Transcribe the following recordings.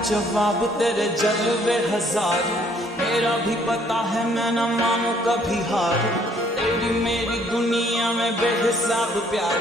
जवाब तेरे जलवे हज़ार। मेरा भी पता है मैं न मानो कभी हार। तेरी मेरी दुनिया में बेहिसाब प्यार।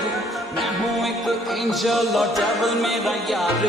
मैं हूँ एक एंजल और डेवल मेरा यार।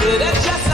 तेरे जैसे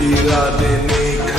y la de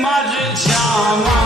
Madrid chiama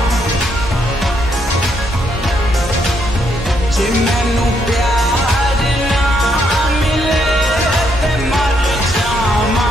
Che menu na Milete Madrid chiama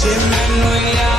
Che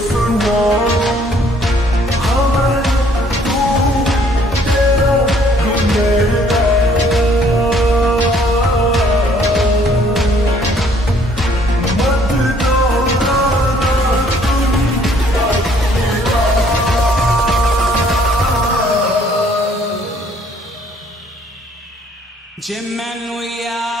Jim and we are.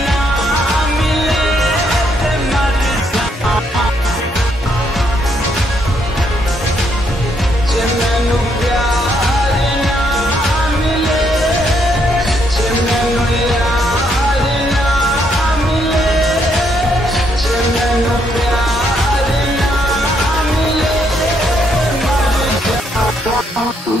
Memory,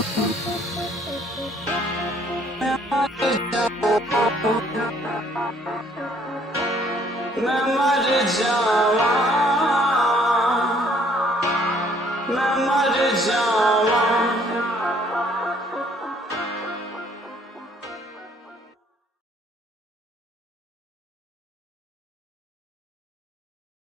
Jawan.